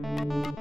you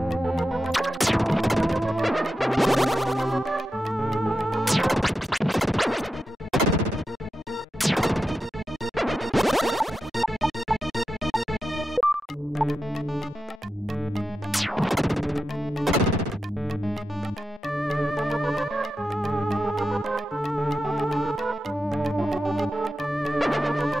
you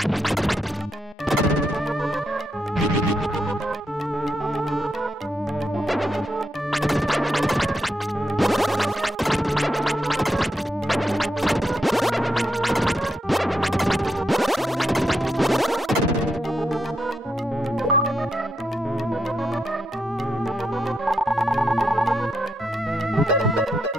フフフフ。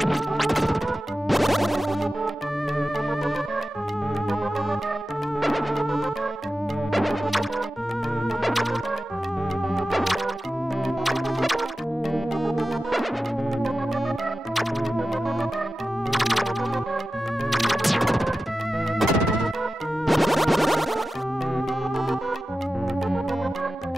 you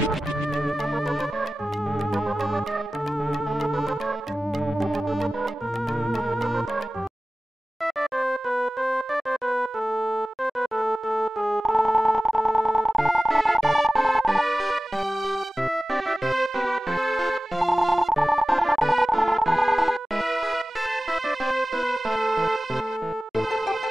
you